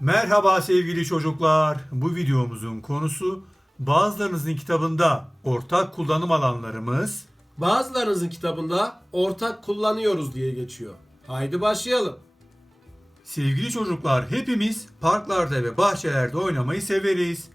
Merhaba sevgili çocuklar. Bu videomuzun konusu bazılarınızın kitabında ortak kullanım alanlarımız, Bazılarınızın kitabında ortak kullanıyoruz diye geçiyor. Haydi başlayalım. Sevgili çocuklar hepimiz parklarda ve bahçelerde oynamayı severiz.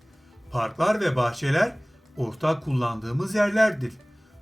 Parklar ve bahçeler ortak kullandığımız yerlerdir.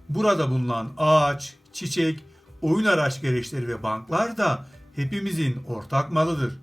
Burada bulunan ağaç, çiçek, oyun araç gereçleri ve banklar da hepimizin ortak malıdır.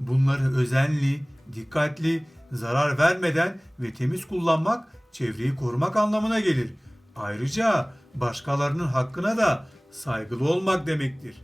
Bunları özenli, dikkatli, zarar vermeden ve temiz kullanmak çevreyi korumak anlamına gelir. Ayrıca başkalarının hakkına da saygılı olmak demektir.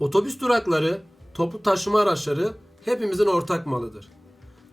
Otobüs durakları, toplu taşıma araçları hepimizin ortak malıdır.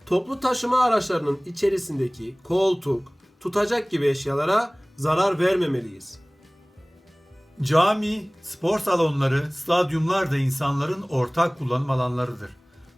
Toplu taşıma araçlarının içerisindeki koltuk, tutacak gibi eşyalara zarar vermemeliyiz. Cami, spor salonları, stadyumlar da insanların ortak kullanım alanlarıdır.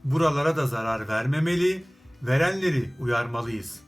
Buralara da zarar vermemeli, verenleri uyarmalıyız.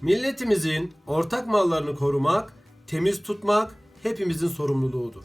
Milletimizin ortak mallarını korumak, temiz tutmak hepimizin sorumluluğudur.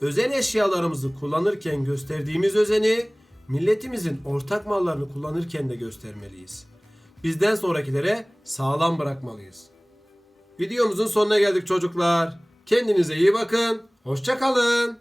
Özel eşyalarımızı kullanırken gösterdiğimiz özeni, milletimizin ortak mallarını kullanırken de göstermeliyiz. Bizden sonrakilere sağlam bırakmalıyız. Videomuzun sonuna geldik çocuklar. Kendinize iyi bakın. Hoşça kalın.